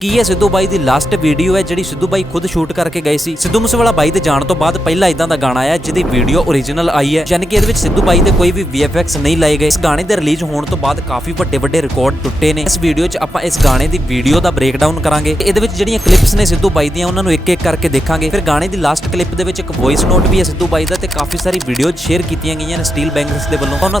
ਕੀ ਹੈ ਸਿੱਧੂ ਬਾਈ ਦੀ ਲਾਸਟ ਵੀਡੀਓ ਹੈ ਜਿਹੜੀ ਸਿੱਧੂ ਬਾਈ ਖੁਦ ਸ਼ੂਟ ਕਰਕੇ ਗਏ ਸੀ? ਸਿੱਧੂ ਮੂਸੇਵਾਲਾ ਬਾਈ ਦੇ ਜਾਣ ਤੋਂ ਬਾਅਦ ਪਹਿਲਾ ਇਦਾਂ ਦਾ ਗਾਣਾ ਆਇਆ ਜਿਹਦੀ ਵੀਡੀਓ ਓਰੀਜਨਲ ਆਈ ਹੈ। ਯਾਨੀ ਕਿ ਇਹਦੇ ਵਿੱਚ ਸਿੱਧੂ ਬਾਈ ਦੇ ਕੋਈ ਵੀ VFX ਨਹੀਂ ਲਾਏ ਗਏ। ਇਸ ਗਾਣੇ ਦੇ ਰਿਲੀਜ਼ ਹੋਣ ਤੋਂ ਬਾਅਦ ਕਾਫੀ ਵੱਡੇ ਵੱਡੇ ਰਿਕਾਰਡ ਟੁੱਟੇ ਨੇ। ਇਸ ਵੀਡੀਓ 'ਚ ਆਪਾਂ ਇਸ ਗਾਣੇ ਦੀ ਵੀਡੀਓ ਦਾ ਬ੍ਰੇਕਡਾਊਨ ਕਰਾਂਗੇ। ਇਹਦੇ ਵਿੱਚ ਜਿਹੜੀਆਂ ਕਲਿੱਪਸ ਨੇ ਸਿੱਧੂ ਬਾਈ ਦੀਆਂ, ਉਹਨਾਂ ਨੂੰ ਇੱਕ ਇੱਕ ਕਰਕੇ ਦੇਖਾਂਗੇ। ਫਿਰ ਗਾਣੇ ਦੀ ਲਾਸਟ ਕਲਿੱਪ ਦੇ ਵਿੱਚ ਇੱਕ ਵੌਇਸ ਨੋਟ ਵੀ ਹੈ ਸਿੱਧੂ ਬਾਈ ਦਾ ਤੇ ਕਾਫੀ ਸਾਰੀ ਵੀਡੀਓ ਸ਼ੇਅਰ ਕੀਤੀਆਂ ਗਈਆਂ ਨੇ ਸਟੀਲ ਬੈਂਗਲਸ ਦੇ ਵੱਲੋਂ। ਉਹਨਾਂ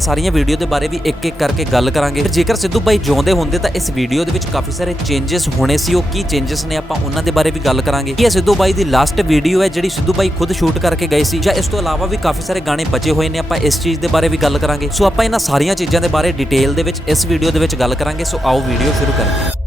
ਸਾਰੀਆਂ ਵੀਡੀਓ ਦੇ ਬਾਰੇ ਵੀ ਇੱਕ ਇੱਕ ਕਰਕੇ ਗੱਲ ਕਰਾਂਗੇ। ਜੇਕਰ ਸਿੱਧੂ ਬਾਈ ਜਿਉਂਦੇ ਹੁੰਦੇ ਤਾਂ ਇਸ ਵੀਡੀਓ ਦੇ ਵਿੱਚ ਕਾਫੀ ਸਾਰੇ ਚੇਂਜਸ ਹੋਣੇ ਉਹ ਕੀ ਚੇਂਜਸ ਨੇ, ਆਪਾਂ ਉਹਨਾਂ ਦੇ ਬਾਰੇ ਵੀ ਗੱਲ ਕਰਾਂਗੇ। ਇਹ ਸਿੱਧੂ ਬਾਈ ਦੀ ਲਾਸਟ ਵੀਡੀਓ ਹੈ, ਜਿਹੜੀ ਸਿੱਧੂ ਬਾਈ ਖੁਦ ਸ਼ੂਟ ਕਰਕੇ ਗਏ ਸੀ। ਜਾਂ ਇਸ ਤੋਂ ਇਲਾਵਾ ਵੀ ਕਾਫੀ ਸਾਰੇ ਗਾਣੇ ਬਚੇ ਹੋਏ ਨੇ, ਆਪਾਂ ਇਸ ਚੀਜ਼ ਦੇ ਬਾਰੇ ਵੀ ਗੱਲ ਕਰਾਂਗੇ। ਸੋ ਆਪਾਂ ਇਹਨਾਂ ਸਾਰੀਆਂ ਚੀਜ਼ਾਂ ਦੇ ਬਾਰੇ ਡਿਟੇਲ ਦੇ ਵਿੱਚ ਇਸ ਵੀਡੀਓ ਦੇ ਵਿੱਚ ਗੱਲ ਕਰਾਂਗੇ। ਸੋ ਆਓ ਵੀਡੀਓ ਸ਼ੁਰੂ ਕਰਦੇ ਹਾਂ।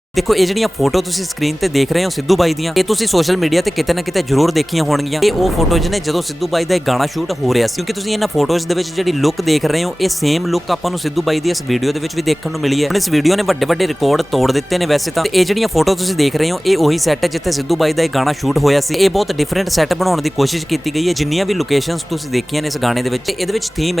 ਦੇਖੋ, ਇਹ ਜਿਹੜੀਆਂ ਫੋਟੋ ਤੁਸੀਂ ਸਕਰੀਨ ਤੇ ਦੇਖ ਰਹੇ ਹੋ ਸਿੱਧੂ ਬਾਈ ਦੀਆਂ, ਇਹ ਤੁਸੀਂ ਸੋਸ਼ਲ ਮੀਡੀਆ ਤੇ ਕਿਤੇ ਨਾ ਕਿਤੇ ਜ਼ਰੂਰ ਦੇਖੀਆਂ ਹੋਣਗੀਆਂ। ਇਹ ਉਹ ਫੋਟੋਜ਼ ਨੇ ਜਦੋਂ ਸਿੱਧੂ ਬਾਈ ਦਾ ਇਹ ਗਾਣਾ ਸ਼ੂਟ ਹੋ ਰਿਹਾ ਸੀ, ਕਿਉਂਕਿ ਤੁਸੀਂ ਇਹਨਾਂ ਫੋਟੋਜ਼ ਦੇ ਵਿੱਚ ਜਿਹੜੀ ਲੁੱਕ ਦੇਖ ਰਹੇ ਹੋ, ਇਹ ਸੇਮ ਲੁੱਕ ਆਪਾਂ ਨੂੰ ਸਿੱਧੂ ਬਾਈ ਦੀ ਇਸ ਵੀਡੀਓ ਦੇ ਵਿੱਚ ਵੀ ਦੇਖਣ ਨੂੰ ਮਿਲੀ ਹੈ। ਹੁਣ ਇਸ ਵੀਡੀਓ ਨੇ ਵੱਡੇ ਵੱਡੇ ਰਿਕਾਰਡ ਤੋੜ ਦਿੱਤੇ ਨੇ ਵੈਸੇ ਤਾਂ। ਇਹ ਜਿਹੜੀਆਂ ਫੋਟੋ ਤੁਸੀਂ ਦੇਖ ਰਹੇ ਹੋ, ਇਹ ਉਹੀ ਸੈੱਟ ਹੈ ਜਿੱਥੇ ਸਿੱਧੂ ਬਾਈ ਦਾ ਇਹ ਗਾਣਾ ਸ਼ੂਟ ਹੋਇਆ ਸੀ। ਇਹ ਬਹੁਤ ਡਿਫਰੈਂਟ ਸੈੱਟ ਬਣਾਉਣ ਦੀ ਕੋਸ਼ਿਸ਼ ਕੀਤੀ ਗਈ ਹੈ, ਜਿੰਨੀਆਂ ਵੀ ਲੋਕੇਸ਼ਨਸ ਤੁਸੀਂ ਦੇਖੀਆਂ ਨੇ ਇਸ ਗਾਣੇ ਦੇ ਵਿੱਚ। ਇਹਦੇ ਵਿੱਚ ਥੀਮ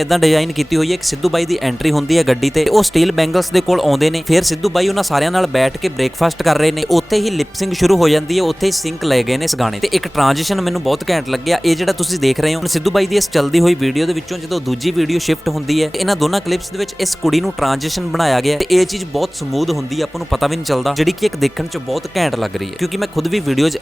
ਇਦਾਂ ਡਿਜ਼ਾਈਨ ਕੀਤੀ ਹੋਈ ਹੈ ਕਿ ਸਿੱਧੂ ਬਾਈ ਦੀ ਐਂਟਰੀ ਹੁੰਦੀ ਹੈ ਗੱਡੀ ਤੇ, ਉਹ ਸਟੀਲ ਬੈਂਗਲਸ ਦੇ ਕੋਲ ਆਉਂਦੇ ਨੇ। ਫਿਰ ਸਿੱਧੂ ਬਾਈ ਉਹਨਾਂ ਸਾਰਿਆਂ ਨਾਲ ਬੈਠ ਕੇ ਬ੍ਰੇਕਫਾਸਟ ਕਰ ਰਹੇ ਨੇ, ਉੱਥੇ ਹੀ ਲਿਪਸਿੰਗ ਸ਼ੁਰੂ ਹੋ ਜਾਂਦੀ ਹੈ, ਉੱਥੇ ਹੀ ਸਿੰਕ ਲਏ ਗਏ ਨੇ ਇਸ ਗਾਣੇ ਤੇ। ਇੱਕ ਟ੍ਰਾਂਜੀਸ਼ਨ ਮੈਨੂੰ ਬਹੁਤ ਘੈਂਟ ਲੱਗਿਆ, ਇਹ ਜਿਹੜਾ ਤੁਸੀਂ ਦੇਖ ਰਹੇ ਹੋ, ਹੁਣ ਸਿੱਧੂ ਬਾਈ ਦੀ ਇਸ ਚੱਲਦੀ ਹੋਈ ਵੀਡੀਓ ਦੇ ਵਿੱਚੋਂ ਜਦੋਂ ਦੂਜੀ ਵੀਡੀਓ ਸ਼ਿਫਟ ਹੁੰਦੀ ਹੈ, ਇਹਨਾਂ ਦੋਨਾਂ ਕਲਿੱਪਸ ਦੇ ਵਿੱਚ ਇਸ ਕੁੜੀ ਨੂੰ ਟ੍ਰਾਂਜੀਸ਼ਨ ਬਣਾਇਆ ਗਿਆ ਤੇ ਇਹ ਚੀਜ਼ ਬਹੁਤ ਸਮੂਥ ਹੁੰਦੀ ਹੈ, ਆਪਾਂ ਨੂੰ ਪਤਾ ਵੀ ਨਹੀਂ ਚੱਲਦਾ, ਜਿਹੜੀ ਕਿ ਇੱਕ ਦੇਖਣ 'ਚ ਬਹੁਤ ਘੈਂਟ ਲੱਗ ਰਹੀ ਹੈ। ਕਿਉਂਕਿ ਮੈਂ ਖੁਦ ਵੀ ਵੀਡੀਓਜ਼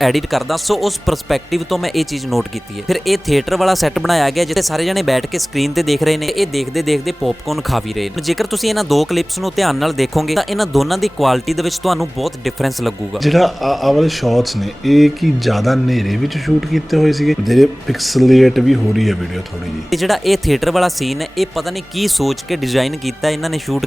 ਐਡਿਟ ਕਰਦਾ ਸੋ ਉਸ ਪਰਸਪੈਕਟਿਵ ਤੋਂ ਮੈਂ ਇਹ ਚੀਜ਼ ਨੋਟ ਕੀਤੀ ਹੈ। ਫਿਰ ਇਹ ਥੀਏਟਰ ਵਾਲਾ ਸੈੱਟ ਬਣਾਇਆ ਗਿਆ, ਜਿੱਥੇ ਸਾਰੇ ਜਣੇ ਬੈਠ ਕੇ ਸਕਰੀਨ ਤੇ ਦੇਖ ਰਹੇ ਨੇ, ਇਹ ਦੇਖਦੇ ਦੇਖਦੇ ਪੌਪਕੌਰਨ ਖਾ ਵੀ ਰਹੇ ਨੇ। ਜੇਕਰ ਤੁਸੀਂ ਇਹਨਾਂ ਦੋ ਕਲਿੱਪਸ ਨੂੰ ਧਿਆਨ ਨਾਲ ਦੇਖੋਗੇ, ਤਾਂ ਇਹਨਾਂ ਦੋਨਾਂ ਦੀ ਕੁਆਲਿਟੀ ਦੇ ਵਿੱਚ ਤੁਹਾਨੂੰ ਬਹੁਤ ਡਿਫਰੈਂਸ ਲੱਗੂਗਾ। ਜਿਹੜਾ ਆ ਆ ਵਾਲੇ ਸ਼ਾਟਸ ਨੇ ਇਹ ਕੀ ਜ਼ਿਆਦਾ ਹਨੇਰੇ ਵਿੱਚ ਸ਼ੂਟ ਕੀਤੇ ਹੋਏ ਸੀਗੇ? ਜਿਹੜੇ ਪਿਕਸਲੇਟ ਵੀ ਹੋ ਰਹੀ ਹੈ ਵੀਡੀਓ ਥੋੜੀ ਜੀ ਇਹ ਜਿਹੜਾ ਇਹ ਥੀਏਟਰ ਵਾਲਾ ਸੀਨ ਹੈ ਇਹ ਪਤਾ ਨਹੀਂ ਕੀ ਸੋਚ ਕੇ ਡਿਜ਼ਾਈਨ ਕੀਤਾ ਇਹਨਾਂ ਨੇ ਸ਼ੂਟ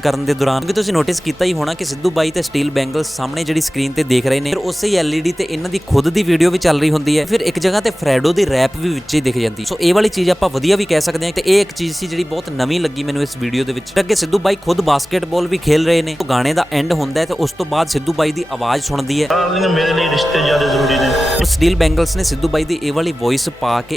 ਕਰਨ ਦੇ ਦੌਰਾਨ। ਕਿਉਂਕਿ ਤੁਸੀਂ ਨੋਟਿਸ ਕੀਤਾ ਹੀ ਹੋਣਾ ਕਿ ਸਿੱਧੂ ਬਾਈ ਤੇ ਸਟੀਲ ਬੈਂਗਲਸ ਸਾਹਮਣੇ ਜਿਹੜੀ ਸਕਰੀਨ ਤੇ ਦੇਖ ਰਹੇ ਨੇ ਫਿਰ ਉਸੇ ਹੀ ਐਲਈਡੀ ਤੇ ਇਹਨਾਂ ਦੀ ਖੁਦ ਦੀ ਵੀਡੀਓ ਵੀ ਚੱਲ ਰਹੀ ਹੁੰਦੀ ਹੈ। ਫਿਰ ਇੱਕ ਜਗ੍ਹਾ ਤੇ ਫਰੈਡੋ ਦੀ ਰੈਪ ਵੀ ਵਿੱਚ ਹੀ ਦਿਖ ਜਾਂਦੀ। ਸੋ ਇਹ ਵਾਲੀ ਚੀਜ਼ ਆਪਾਂ ਵਧੀਆ ਵੀ ਕਹਿ ਸਕਦੇ ਹਾਂ ਤੇ ਇਹ ਇੱਕ ਚੀਜ਼ ਸੀ ਜਿਹੜੀ ਬਹੁਤ ਨਵੀਂ ਲੱਗੀ ਮੈਨੂੰ ਇਸ ਵੀਡੀਓ ਦੇ ਵਿੱਚ। ਅੱਗੇ ਸਿੱਧੂ ਬਾਈ ਖੁਦ ਬਾਸਕਟਬਾਲ ਵੀ ਖੇਲ ਰਹੇ ਨੇ ਗਾਣੇ ਦਾ ਐਂਡ ਹੁੰਦਾ ਹੈ ਤੇ ਉਸ ਤੋਂ ਬਾਅਦ ਸਿੱਧੂ ਬਾਈ ਦੀ ਆਵਾਜ਼ ਸੁਣਦੀ ਹੈ। ਡਾਰਲਿੰਗ ਮੇਰੇ ਲਈ ਰਿਸ਼ਤੇ ਜ਼ਿਆਦਾ ਜ਼ਰੂਰੀ ਨੇ। ਸਟੀਲ ਬੈਂਗਲਸ ਨੇ ਸਿੱਧੂ ਬਾਈ ਦੀ ਇਹ ਵਾਲੀ ਵੌਇਸ ਪਾ ਕੇ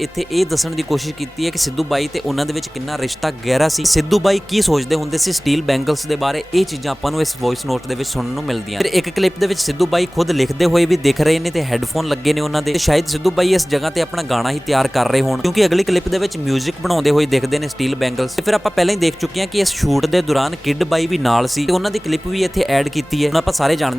ਇੱਥੇ ਇਹ ਦੱਸਣ ਦੀ ਕੋਸ਼ਿਸ਼ ਕੀਤੀ ਹੈ ਕਿ ਸਿੱਧੂ ਬਾਈ ਤੇ ਉਹਨਾਂ ਦੇ ਵਿੱਚ ਕਿੰਨਾ ਰਿਸ਼ਤਾ ਗਹਿਰਾ ਸੀ। ਸਿੱਧੂ ਬਾਈ ਕੀ ਸੋਚਦੇ ਹੁੰਦੇ ਸੀ ਸਟੀਲ ਬੈਂਗਲਸ ਦੇ ਬਾਰੇ? ਇਹ ਚੀਜ਼ਾਂ ਆਪਾਂ ਨੂੰ ਇਸ ਵੌਇਸ ਨੋਟ ਦੇ ਵਿੱਚ ਸੁਣਨ ਨੂੰ ਮਿਲਦੀਆਂ। ਫਿਰ ਇੱਕ ਕਲਿੱਪ ਦੇ ਵਿੱਚ ਸਿੱਧੂ ਬਾਈ ਖੁਦ ਲਿਖਦੇ ਹੋਏ ਵੀ ਦਿਖ ਰਹੇ ਨੇ ਤੇ ਹੈੱਡਫੋਨ ਲੱਗੇ ਨੇ ਉਹਨਾਂ ਦੇ। ਤੇ ਸ਼ਾਇਦ ਸਿੱਧੂ ਬਾਈ ਇਸ ਜਗ੍ਹਾ ਤੇ ਆਪਣਾ ਗਾਣਾ ਹੀ ਤਿਆਰ ਕਰ ਰਹੇ ਹੋਣ। ਕਿਉਂਕਿ ਅਗਲੀ ਕਲਿੱਪ ਦੇ ਵਿੱਚ 뮤직 ਬਣਾਉਂਦੇ ਹੋਏ ਦਿਖਦੇ ਨੇ ਸਟੀਲ ਬੈਂਗਲਸ। ਤੇ ਫਿਰ ਆਪਾਂ ਪਹਿਲਾਂ ਹੀ ਦੇਖ ਚੁੱਕੇ ਹਾਂ ਕਿ ਇਸ ਸ਼ੂਟ ਦੇ ਦੌਰਾਨ ਕਿੱਡ ਬਾਈ ਵੀ ਨਾਲ ਸੀ। ਤੇ ਉਹਨਾਂ ਦੀ ਕਲਿੱਪ ਵੀ ਇੱਥੇ ਐਡ ਕੀਤੀ ਹੈ। ਹੁਣ ਆਪਾਂ ਸਾਰੇ ਜਾਣਦੇ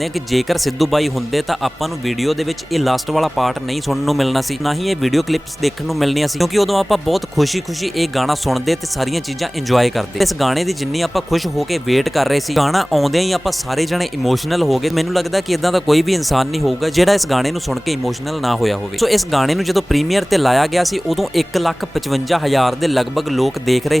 ਹਾਂ ਕਿ ਜੇਕਰ ਸਿੱਧੂ ਬਾਈ ਹੁੰਦੇ ਤਾਂ ਆਪਾਂ ਨੂੰ ਵੀਡੀਓ ਦੇ ਵਿੱਚ ਇਹ ਲਾਸਟ ਵਾਲਾ ਪਾਰਟ ਨਹੀਂ ਸੁਣਨ ਨੂੰ ਮਿਲਣਾ ਸੀ, ਨਾ ਹੀ ਇਹ ਵੀਡੀਓ ਕਲਿੱਪਸ ਦੇਖਣ ਨੂੰ ਮਿਲਣੀਆਂ ਸੀ, ਕਿਉਂਕਿ ਉਦੋਂ ਆਪਾਂ ਬਹੁਤ ਖੁਸ਼ੀ-ਖੁਸ਼ੀ ਇਹ ਗਾਣਾ ਸੁਣਦੇ ਤੇ ਸਾਰੀਆਂ ਚੀਜ਼ਾਂ ਇੰਜੋਏ ਕਰਦੇ। ਇਸ ਗਾਣੇ ਦੀ ਜਿੰਨੀ ਆਪਾਂ ਖੁਸ਼ ਹੋ ਕੇ ਵੇਟ ਕਰ ਰਹੇ ਸੀ, ਗਾਣਾ ਆਉਂਦਿਆਂ ਹੀ ਆਪਾਂ ਸਾਰੇ ਜਣੇ ਇਮੋਸ਼ਨਲ ਹੋ ਗਏ। ਮੈਨੂੰ ਲੱਗਦਾ ਕਿ ਇਦਾਂ ਦਾ ਕੋਈ ਵੀ ਇਨਸਾਨ ਨਹੀਂ ਹੋਊਗਾ ਜਿਹੜਾ ਇਸ ਗਾਣੇ ਨੂੰ ਸੁਣ ਕੇ ਇਮੋਸ਼ਨਲ ਨਾ ਹੋਇਆ ਹੋਵੇ। ਸੋ ਇਸ ਗਾਣੇ ਨੂੰ ਜਦੋਂ ਪ੍ਰੀਮੀਅਰ ਤੇ ਲਾਇਆ ਗਿਆ ਸੀ, ਉਦੋਂ 155000 ਦੇ ਲਗਭਗ ਲੋਕ ਦੇਖ ਰਹੇ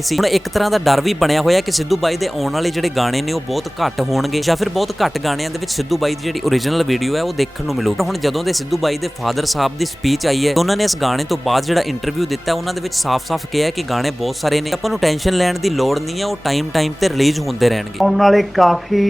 ਸੀ। ਹੁਣ ਇੱਕ ਤਰ੍ਹਾਂ ਦਾ ਡਰ ਵੀ ਬਣਿਆ ਹੋਇਆ ਕਿ ਸਿੱਧੂ ਬਾਈ ਦੇ ਆਉਣ ਵਾਲੇ ਜਿਹੜੇ ਗਾਣੇ ਨੇ ਉਹ ਬਹੁਤ ਘੱਟ ਹੋਣਗੇ ਜਾਂ ਫਿਰ ਬਹੁਤ ਘੱਟ ਗਾਣਿਆਂ ਦੇ ਵਿੱਚ ਸਿੱਧੂ ਬਾਈ ਦੀ ਜਿਹੜੀ ਓਰੀਜਨਲ ਵੀਡੀਓ ਹੈ, ਉਹ ਦੇਖਣ ਨੂੰ ਮਿਲੂਗੀ ਹੁਣ ਜਦੋਂ ਦੇ ਸਿੱਧੂ ਬਾਈ ਦੇ ਫਾਦਰ ਸਾਹਿਬ ਦੀ ਸਪੀਚ ਆਈ ਹੈ, ਉਹਨਾਂ ਨੇ ਇਸ ਗਾਣੇ ਤੋਂ ਬਾਅਦ ਜਿਹੜਾ ਇੰਟਰਵਿਊ ਦਿੱਤਾ, ਉਹਨਾਂ ਦੇ ਵਿੱਚ ਸਾਫ਼-ਸਾਫ਼ ਕਿਹਾ ਕਿ ਗਾਣੇ ਬਹੁਤ ਸਾਰੇ ਨੇ। ਆਪਾਂ ਨੂੰ ਟੈਨਸ਼ਨ ਲੈਣ ਦੀ ਲੋੜ ਨਹੀਂ ਹੈ, ਉਹ ਟਾਈਮ ਟਾਈਮ ਤੇ ਰਿਲੀਜ਼ ਹੁੰਦੇ ਰਹਿਣਗੇ। ਆਉਣ ਵਾਲੇ ਕਾਫੀ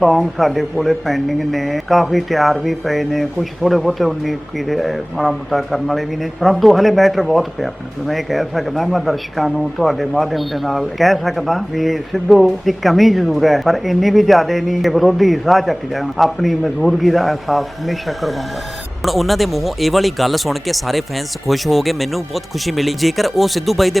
Song ਸਾਡੇ ਕੋਲੇ ਪੈਂਡਿੰਗ ਨੇ, ਕਾਫੀ ਤਿਆਰ ਵੀ ਪਏ ਨੇ ਕੁਝ ਥੋੜੇ ਬਹੁਤੇ 19 ਕੀ ਦੇ ਮਾੜਾ ਮੋਟਾ ਕਰਨ ਵਾਲੇ ਵੀ ਨੇ। ਪਰੰਤੂ ਹਲੇ ਮੈਟਰ ਬਹੁਤ ਪਿਆ ਆਪਣੇ ਕੋਲ। ਮੈਂ ਇਹ ਕਹਿ ਸਕਦਾ, ਮੈਂ ਦਰਸ਼ਕਾਂ ਨੂੰ ਤੁਹਾਡੇ ਮਾਧਿਅਮ ਦੇ ਨਾਲ ਕਹਿ ਸਕਦਾ ਵੀ ਸਿੱਧੂ ਦੀ ਕਮੀ ਜ਼ਰੂਰ ਹੈ, ਪਰ ਇੰਨੀ ਵੀ ਜ਼ਿਆਦਾ ਨਹੀਂ ਕਿ ਵਿਰੋਧੀ ਸਾਹ ਚੱਕ ਜਾਣ। ਆਪਣੀ ਮੌਜੂਦਗੀ ਦਾ ਅਹਿਸਾਸ ਹਮੇਸ਼ਾ ਕਰਵਾਉਂਦਾ ਰਹੇ। ਹੁਣ ਉਹਨਾਂ ਦੇ ਮੂੰਹੋਂ ਇਹ ਵਾਲੀ ਗੱਲ ਸੁਣ ਕੇ ਸਾਰੇ ਫੈਨਸ ਖੁਸ਼ ਹੋ ਗਏ। ਮੈਨੂੰ ਬਹੁਤ ਖੁਸ਼ੀ ਮਿਲੀ। ਜੇਕਰ ਉਹ ਸਿੱਧੂ ਬਾਈ ਦੇ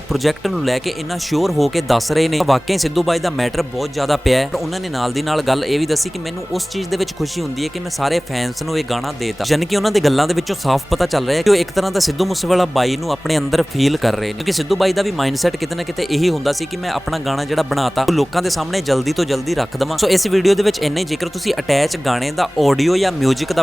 ਪ੍ਰੋਜੈਕਟ ਨੂੰ ਲੈ ਕੇ ਇੰਨਾ ਸ਼ੋਰ ਹੋ ਕੇ ਦੱਸ ਰਹੇ ਨੇ ਵਾਕਈ ਸਿੱਧੂ ਬਾਈ ਦਾ ਮੈਟਰ ਬਹੁਤ ਜ਼ਿਆਦਾ ਪਿਆ ਹੈ। ਪਰ ਉਹਨਾਂ ਨੇ ਨਾਲ ਦੀ ਨਾਲ ਗੱਲ ਇਹ ਵੀ ਦੱਸੀ ਕਿ ਮੈਨੂੰ ਉਸ ਚੀਜ਼ ਦੇ ਵਿੱਚ ਖੁਸ਼ੀ ਹੁੰਦੀ ਹੈ ਕਿ ਮੈਂ ਸਾਰੇ ਫੈਨਸ ਨੂੰ ਇਹ ਗਾਣਾ ਦੇਤਾ। ਯਾਨੀ ਕਿ ਉਹਨਾਂ ਦੀ ਗੱਲਾਂ ਦੇ ਵਿੱਚੋਂ ਸਾਫ਼ ਪਤਾ ਚੱਲ ਰਿਹਾ ਹੈ ਕਿ ਉਹ ਇੱਕ ਤਰ੍ਹਾਂ ਦਾ ਸਿੱਧੂ ਮੂਸੇਵਾਲਾ ਬਾਈ ਨੂੰ ਆਪਣੇ ਅੰਦਰ ਫੀਲ ਕਰ ਰਹੇ ਨੇ। ਕਿਉਂਕਿ ਸਿੱਧੂ ਬਾਈ ਦਾ ਵੀ ਮਾਈਂਡਸੈਟ ਕਿਤੇ ਨਾ ਕਿਤੇ ਇਹੀ ਹੁੰਦਾ ਸੀ ਕਿ ਮੈਂ ਆਪਣਾ ਗਾਣਾ ਜਿਹੜਾ ਬਣਾਤਾ, ਉਹ ਲੋਕਾਂ ਦੇ ਸਾਹਮਣੇ ਜਲਦੀ ਤੋਂ ਜਲਦੀ ਰੱਖ ਦਵਾਂ। ਸੋ ਇਸ ਵੀਡੀਓ ਦੇ ਵਿੱਚ ਇੰਨਾ ਹੀ। ਜੇਕਰ ਤੁਸੀਂ ਅਟੈਚ ਗਾਣੇ ਦਾ ਆਡੀਓ ਜਾਂ 뮤직 ਦਾ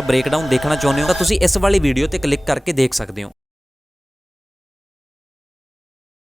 ਬ੍ਰੇਕਡਾਊਨ ਦੇਖਣਾ ਚਾਹੁੰਦੇ ਹੋ, ਤਾਂ ਤੁਸੀਂ ਤੁਸੀਂ ਇਸ ਵਾਲੀ ਵੀਡੀਓ ਤੇ ਕਲਿੱਕ ਕਰਕੇ ਦੇਖ ਸਕਦੇ ਹੋ।